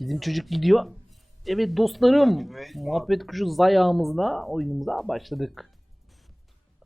Bizim çocuk gidiyor. Evet dostlarım. Muhabbet kuşu zayağımızla oyunumuza başladık.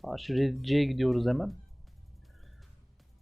Karşı Redce'ye gidiyoruz hemen.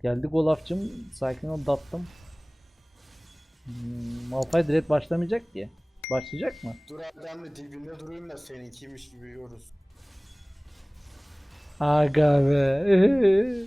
Geldik Olaf'cım. Sakin ol dattım. Hmm, Malphite direkt başlamayacak ki. Başlayacak mı? Dur abi ben de dibinde durayım da seninkiymiş gibi yiyoruz. Aga be.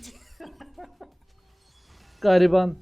Gariban.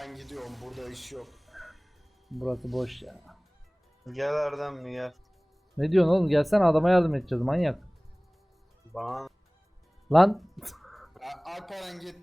Ben gidiyorum burada iş yok. Burası boş ya. Gel Erdem mi gel. Ne diyorsun oğlum? Gelsene adama yardım edeceğiz manyak. Bana Lan A- Alperen git.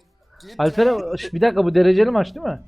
Git. Alper'e Şş, bir dakika bu dereceli maç değil mi?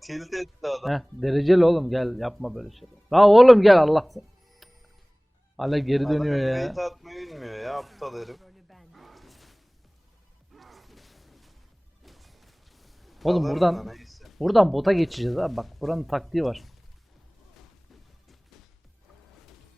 tilt etti adam. Heh dereceli oğlum gel yapma böyle şey. La oğlum gel Allah sen. Hala geri dönüyor Adam ya. invade atmayı bilmiyor ya aptal herif. Oğlum Alırım buradan da neyse. buradan bota geçeceğiz abi bak buranın taktiği var.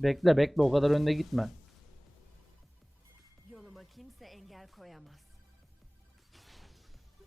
Bekle bekle o kadar önde gitme. Yoluma kimse engel koyamaz.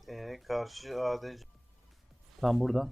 Ee, karşı ADC. Tam burada.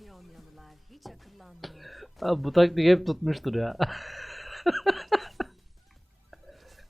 İyonyalılar hiç akıllanmıyor. Abi bu taktik hep tutmuştur ya.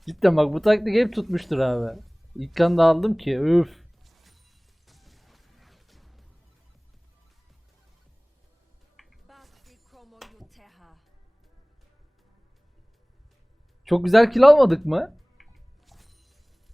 Cidden bak bu taktik hep tutmuştur abi. İlk kan da aldım ki üf. Çok güzel kill almadık mı?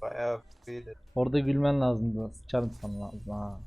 Bayağı iyiydi. Orada gülmen lazımdı. Sıçarım sana lazım ha.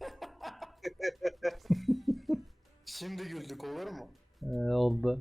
Şimdi güldük olur mu? Ee, oldu.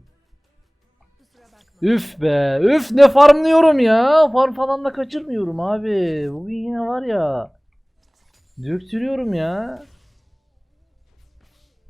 Üf be. Üf ne farmlıyorum ya. Farm falan da kaçırmıyorum abi. Bugün yine var ya. Döktürüyorum ya.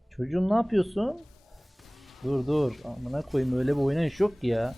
Çocuğum ne yapıyorsun? Dur dur. Amına koyayım öyle bir oynayış yok ki ya.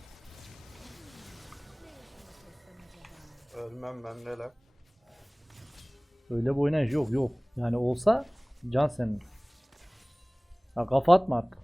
Ölmem ben de lan. Öyle bir oynayış yok yok. Yani olsa can senin. Ha kafa atma artık.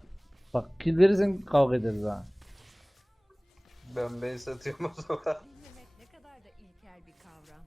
Bak kill verirsen kavga ederiz ha. Ben base atıyorum o zaman. Dinlemek ne kadar da ilkel bir kavram.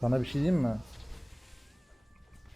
Sana bir şey diyeyim mi?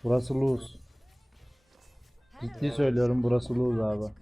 Burası lose. Ciddi söylüyorum burası lose abi.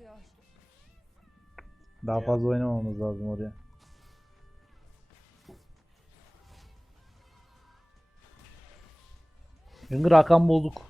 Daha fazla oynamamamız lazım oraya. Çünkü rakam bozuk.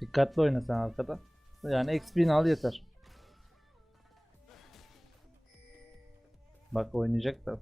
Dikkatli oyna sen arkada. Yani XP'ni al yeter. Bak oynayacak da.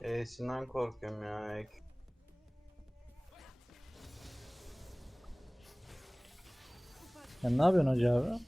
E'sinden korkuyorum ya. Sen ne yapıyorsun Hacı abi?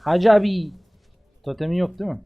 Hacı abi. Totemin yok değil mi?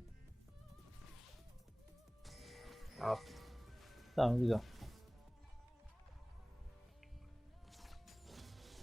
Tamam güzel.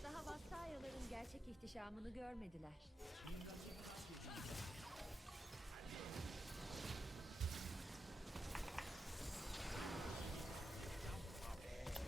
Daha Vastayaların gerçek ihtişamını görmediler.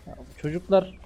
Ya bu çocuklar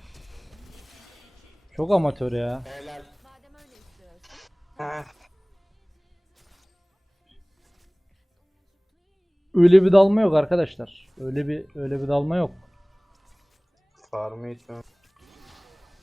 çok amatör ya. Helal. Madem öyle istiyorsun. Heh. Öyle bir dalma yok arkadaşlar. Öyle bir öyle bir dalma yok. Farmı itmem.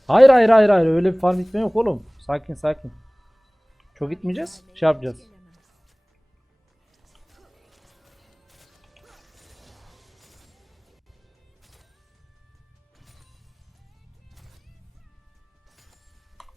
Hayır hayır hayır hayır öyle bir farm gitme yok oğlum. Sakin sakin. Çok gitmeyeceğiz. Şey yapacağız.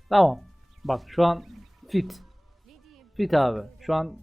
Tamam. Bak şu an fit. Fit abi. Şu an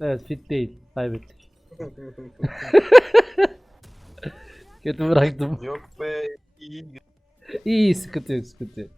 evet fit değil. Kaybettik. Kötü bıraktım. Yok be iyi. İyi sıkıntı yok sıkıntı yok.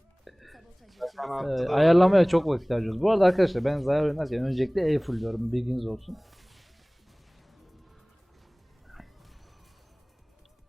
Ee, ayarlamaya çok vakit harcıyoruz. Bu arada arkadaşlar ben Zaya oynarken öncelikle E fullüyorum. Bilginiz olsun.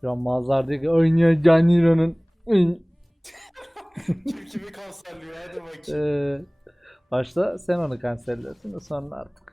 Şu an Mazhar diyor ki oynuyor Caniro'nun. Kim kimi kanserliyor hadi bakayım. Ee, başta sen onu kanserlersin de sonra artık.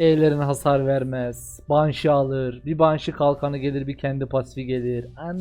Evlerine hasar vermez. Banshee alır. Bir Banshee kalkanı gelir bir kendi pasifi gelir. Ana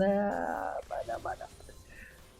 bana bana.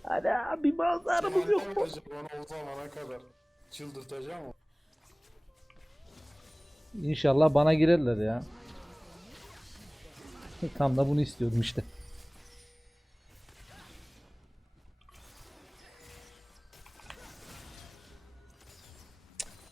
Ana bir manzaramız yok mu? Onu o zamana kadar çıldırtacağım o. İnşallah bana girerler ya. Tam da bunu istiyordum işte.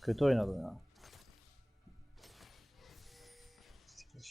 Kötü oynadım ya.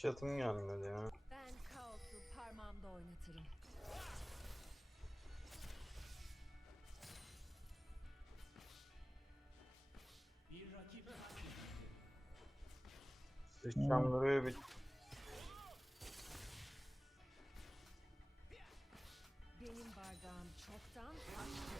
Şatım gelmedi ya. Ben kaosu parmağımda oynatırım. Sıçacağım buraya bir Benim bardağım çoktan taştı.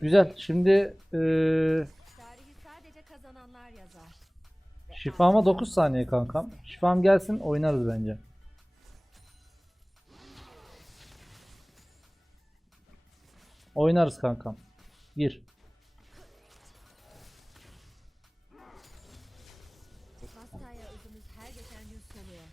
Güzel. Şimdi eee Tarihi sadece kazananlar yazar. şifama 9 saniye kankam. Şifam gelsin oynarız bence. Oynarız kankam. Gir. Hastaya özümüz her geçen gün soluyor.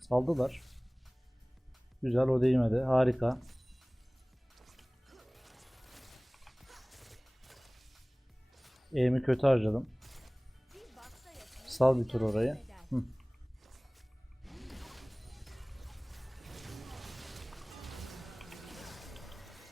Saldılar. Güzel o değmedi. Harika. Eğimi kötü harcadım. Sal bir tur orayı. Hı.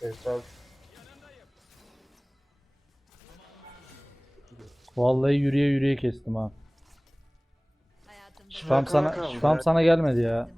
Esas Vallahi yürüye yürüye kestim ha. Şifam sana, şifam sana gelmedi ya.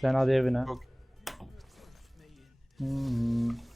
Sen hadi evine. Hmm.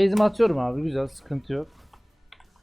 Base'imi atıyorum abi. Güzel. Sıkıntı yok.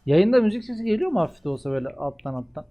Yayında müzik sesi geliyor mu hafif de olsa böyle alttan alttan?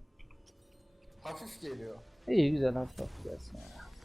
Hafif geliyor. İyi güzel hafif hafif gelsin ya.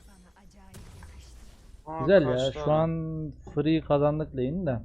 Bana acayip yakıştı. Aa, Güzel ya. Şu an free kazandık lane'i de.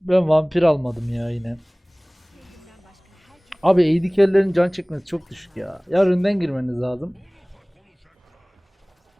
Ben vampir almadım ya yine. Kendimden başka herkes Abi AD carry'lerin can çekmesi çok düşük ya. Ya ründen girmeniz lazım.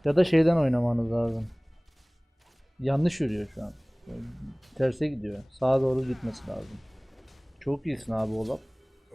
Ya da şeyden oynamanız lazım. Yanlış yürüyor şu an. Terse gidiyor. Sağa doğru gitmesi lazım. Çok iyisin abi Olaf.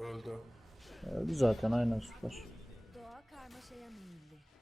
Öldü. Öldü zaten aynen süper.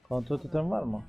Kontrol totem var mı?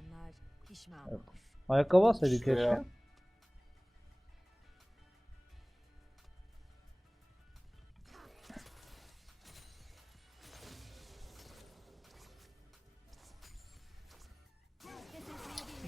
Yok. Ayakkabı alsaydık Şuraya. keşke.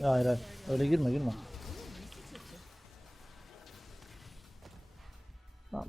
Hayır hayır. Öyle girme girme.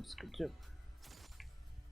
Tamam sıkıntı yok.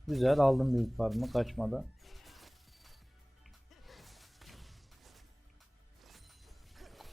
Güzel aldım büyük farmı kaçmadı.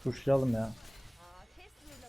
Tuşlayalım ya.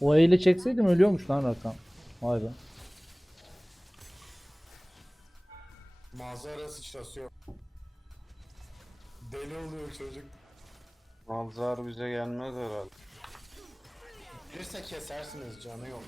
O eyle çekseydim ölüyormuş lan rakam. Vay be. Manzara sıçrası yok. Deli oluyor çocuk. Malzar bize gelmez herhalde. Girse kesersiniz canı yok.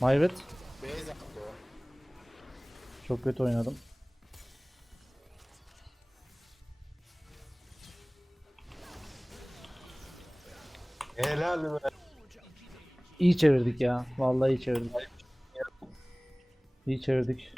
Mayvet. Beyz attı o. Çok kötü oynadım. Helal be. İyi çevirdik ya. Vallahi iyi çevirdik. İyi çevirdik.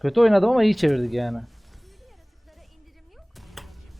Kötü oynadım ama iyi çevirdik yani.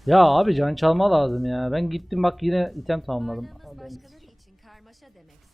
Ya abi can çalma lazım ya. Ben gittim bak yine item tamamladım. Başkaları için karmaşa demekse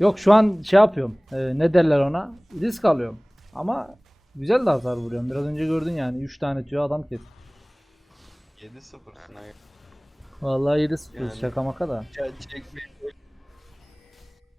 Yok şu an şey yapıyorum. Ee, ne derler ona? Risk alıyorum. Ama güzel de hasar vuruyorum. Biraz önce gördün yani. 3 tane tüy adam kes. 7-0'sına Vallahi 7 0 Yani. şaka maka da. Çekmeyi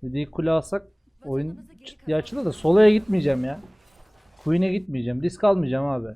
Dediği kule alsak oyun ciddi açılır da soloya gitmeyeceğim ya. Queen'e gitmeyeceğim. Risk almayacağım abi.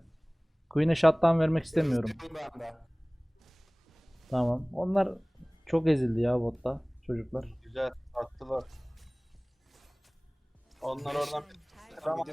Queen'e shutdown vermek istemiyorum. Tamam. Onlar çok ezildi ya botta çocuklar. Güzel attılar. Onlar oradan Tamam.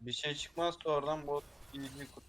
Bir şey çıkmazsa oradan bot ilgi kur-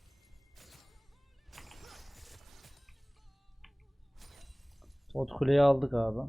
Bot kuleyi aldık abi.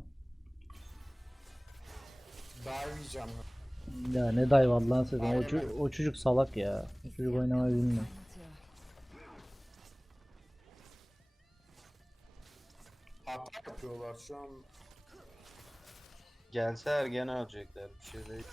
Dive yiyeceğim. Ya ne dive Allah'ını seveyim. O, ço- o çocuk salak ya. O çocuk oynamayı bilmiyor. Hata yapıyorlar şu an. Gelse gene ölecekler. Bir şey değil.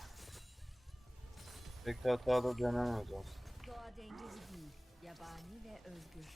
Pek de hatada dönemez aslında. Doğa dengeli değil. Yabani ve özgür.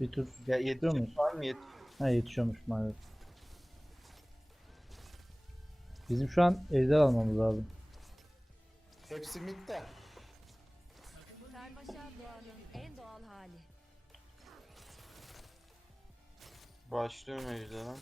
Bir tur Ya muyuz? yetişim var mı? Yetiş. ha, yetişiyormuş maalesef. Bizim şu an ejder almamız lazım. Hepsi midde. Karmaşa doğanın en doğal hali. Başlıyorum ejderha.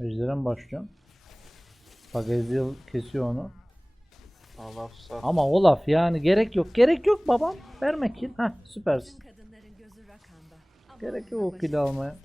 Ejder'e mi başlıyorum? Bak Ezreal kesiyor onu. Allah sat. Ama Olaf yani gerek yok. Gerek yok babam. Verme kill. Heh süpersin. Tüm kadınların gözü rakanda. Ama Gerek yok o baş kill'i almaya.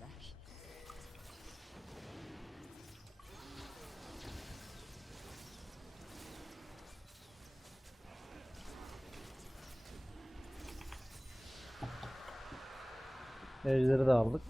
Ejder'i de aldık.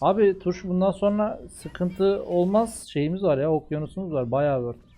Abi tuş bundan sonra sıkıntı olmaz. Şeyimiz var ya okyanusumuz var. Bayağı worth.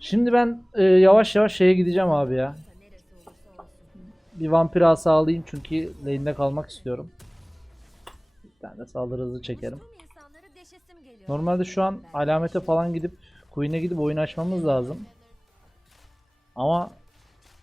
Şimdi ben e, yavaş yavaş şeye gideceğim abi ya. Bir vampir asa alayım çünkü lane'de kalmak istiyorum. Bir tane de saldırı hızı çekerim. Normalde şu an alamete falan gidip Queen'e gidip oyun açmamız lazım. Ama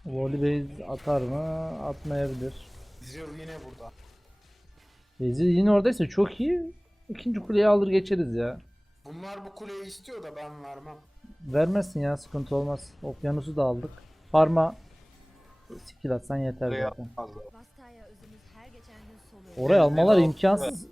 Volley atar mı? Atmayabilir. Zero yine burada. Vezir yine oradaysa çok iyi. İkinci kuleyi alır geçeriz ya. Bunlar bu kuleyi istiyor da ben vermem. Vermezsin ya sıkıntı olmaz. Okyanusu da aldık. Farma skill atsan yeter Buraya zaten. atmazlar. Vastaya özümüz her geçen gün soluyor. Oraya almalar Beni imkansız.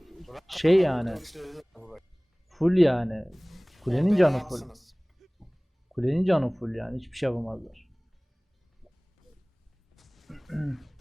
Şey yani. Full yani. Kulenin canı full. Kulenin canı full yani. Hiçbir şey yapamazlar.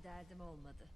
bir derdim olmadı.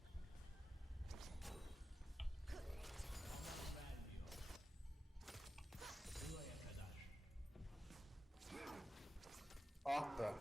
Ah be.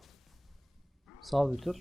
Sal bir tur.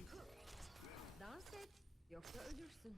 Dans et, yoksa ölürsün.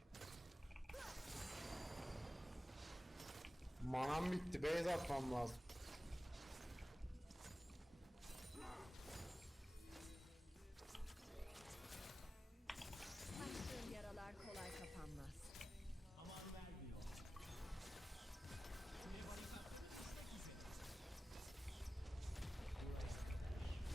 Manam bitti. Base atmam lazım.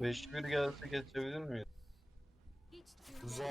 5-1 gelse geçebilir miyiz? Zor.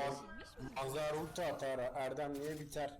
Azar ulti atar. Erdem niye biter?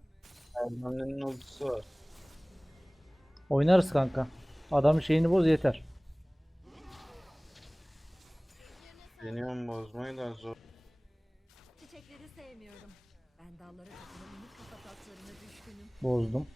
Erman'ın ultisi var. Oynarız kanka. Adamın şeyini boz yeter. Deniyorum bozmayı da zor. Çiçekleri sevmiyorum. Ben dallara takılı minik kafataslarına düşkünüm. Bozdum.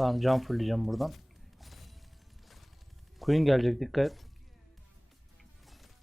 Tamam can fullleyeceğim buradan. Queen gelecek dikkat et.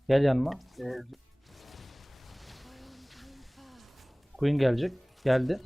Gel yanıma. Queen gelecek. Geldi.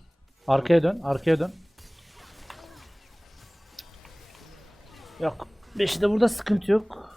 Arkaya dön. Arkaya dön. Yok. Beşi de burada sıkıntı yok.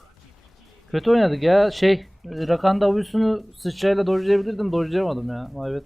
Kötü oynadık ya. Şey, Rakan'da W'sunu sıçrayla dodge'layabilirdim. Dodge'layamadım ya. Evet.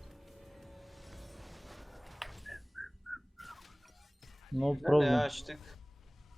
No Ne problem. açtık?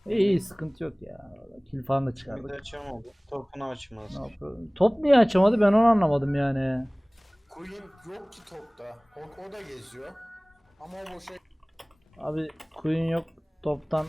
İyi, iyi sıkıntı yok ya. Kill falan da Bir de çıkardık. açamadık. Topunu açmaz. No problem. Top niye açamadı ben onu anlamadım yani. Queen yok ki topta. O, o da geziyor. Ama o boşa Abi Queen yok. Toptan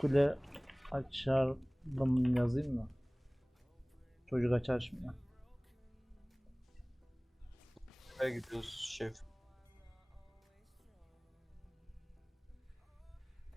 kule açardım yazayım mı? Çocuk açar şimdi. Nereye gidiyoruz şef?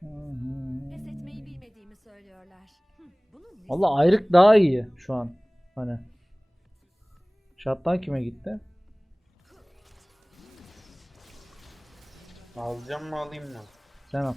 Pes etmeyi bilmediğimi söylüyorlar. Hı, bunun Valla ayrık daha iyi şu an. Hani. Şattan kime gitti? Alacağım mı alayım mı? Sen al.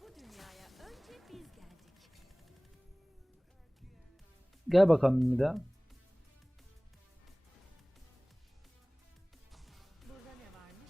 Bu dünyaya önce biz geldik. Gel bakalım bir daha.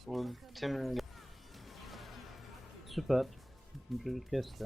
Ultim Süper. Çocuk kesti.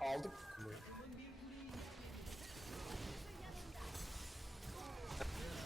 Aldık kuleyi.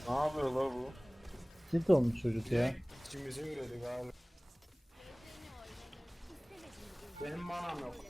ne yapıyor la bu? Tilt olmuş çocuk ya. İçimize üredi galiba. Benim manam yok.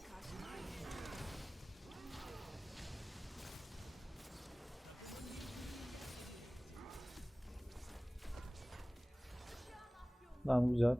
Tamam güzel.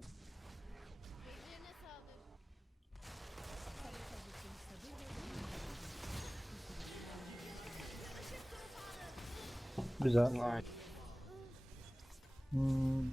Güzel. Hmm.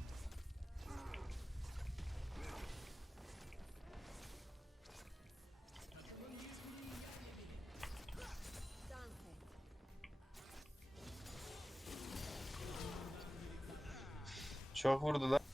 Çok vurdu lan.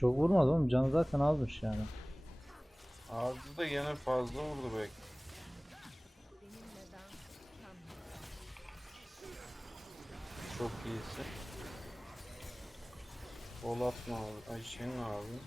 Çok vurmadı oğlum. Canı zaten azmış yani. Ağzı da gene fazla vurdu belki. Çok iyisin. Polat mı abi? Ayşe'nin abi.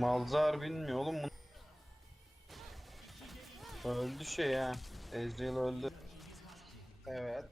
Malzar bilmiyor oğlum. Öldü şey ya. Ezreal öldü. Evet.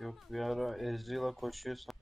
Yok bir ara Ezreal'a koşuyorsan.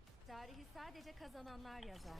Sadece kazananlar yazar.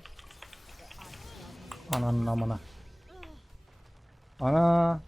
Ananın amına. Ana.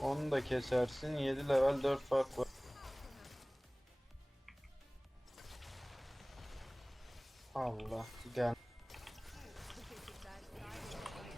Onu da kesersin. 7 level 4 fark var. Allah gel.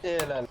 Helal.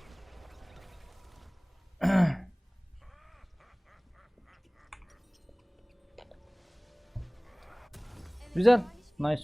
Güzel. Nice.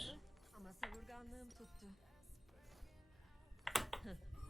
Ama savurganlığım tuttu.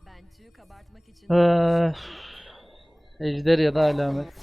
ben tüyü kabartmak için Ee, ejder ya da alamet.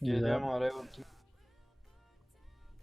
Güzel. Geliyorum araya ultim.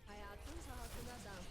Hayatın sahasına dans.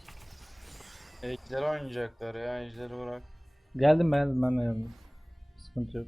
Ejder oynayacaklar ya. Ejderi bırak. Geldim ben geldim ben de geldim. Sıkıntı yok.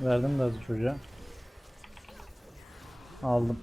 Verdim gazı çocuğa. Aldım.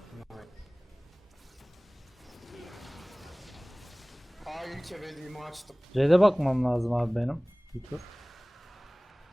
Aa ilk ebediğimi açtım. C'de bakmam lazım abi benim. Bir tur.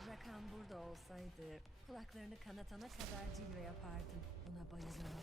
Rakan burada olsaydı kulaklarını kanatana kadar cilve yapardım. Buna bayılırım.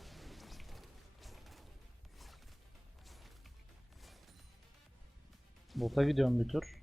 Bota gidiyorum bir tur.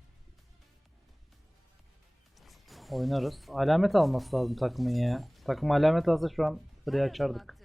Oynarız. Alamet alması lazım takımın ya. Takım alamet alsa şu an Her açardık.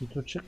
Bir tur çık.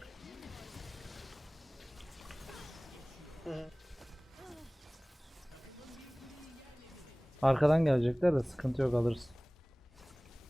Arkadan gelecekler de sıkıntı yok alırız.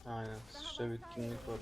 Aynen. İşte bitkinlik var.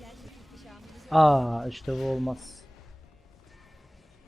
Aa işte bu olmaz.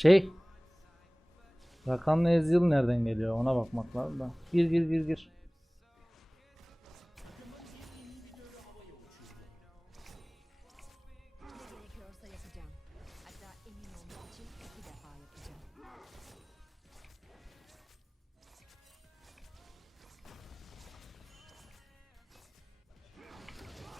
Şey. Rakan'la Ezreal nereden geliyor ona bakmak lazım da. Gir gir gir gir.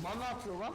Onlar ne yapıyor lan?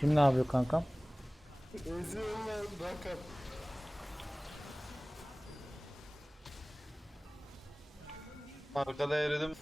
Kim ne yapıyor kankam? Özüyorlar bırakın. Arkada eridim.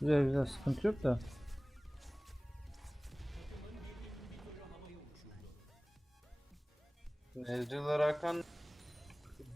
Güzel güzel sıkıntı yok da. Ezreal'a Rakan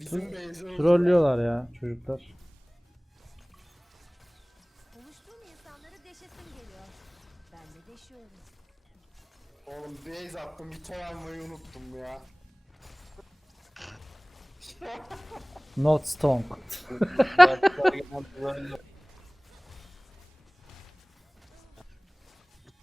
Bizim öldüler. Trollüyorlar ya çocuklar. Oğlum base attım bir almayı unuttum ya. Not böyle.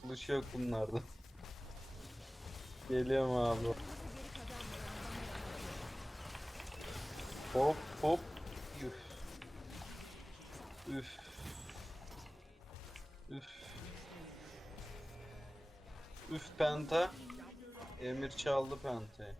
Kurtuluş yok bunlarda. Geliyorum abi. Hop hop. Üf. Üf. Üf penta. Emir çaldı pentayı.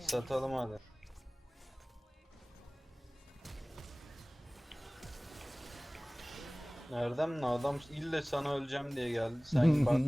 Satalım hadi. Nereden mi? Adam ille sana öleceğim diye geldi. Sen bak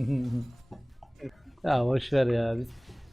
ya boş ver ya. Biz,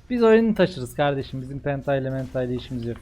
biz oyunu taşırız kardeşim. Bizim penta ile menta ile işimiz yok.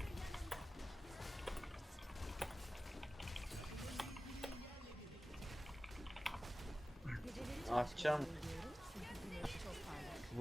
Akşam.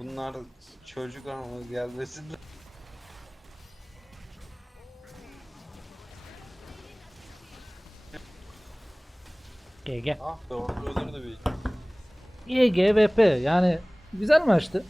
Bunlar çocuk ama gelmesin. GG. Ah be orada ölürdü bir. GGVP yani güzel maçtı.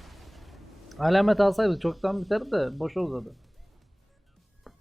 Alamet alsaydı çoktan biterdi de boşa uzadı.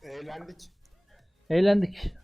Eğlendik. Eğlendik.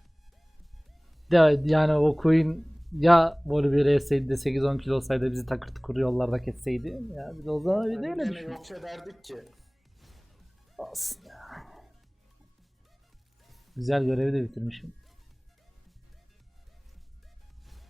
De, yani o Queen ya Volibear'ı etseydi de 8-10 kilo olsaydı bizi takır tukur yollarda kesseydi. Ya biz o zaman bir de öyle düşün. yok ederdik ki. Olsun ya. Güzel görevi de bitirmişim.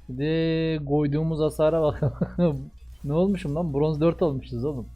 Bir de koyduğumuz hasara bakalım. ne olmuşum lan? Bronz 4 olmuşuz oğlum.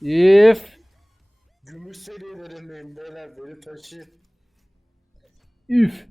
If Gümüş serilerindeyim beyler beni taşıyın. Üf.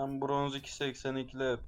Ben bronz 2.82'le hep.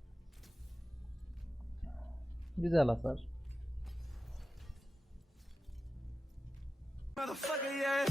Güzel hasar. Motherfucker, yeah.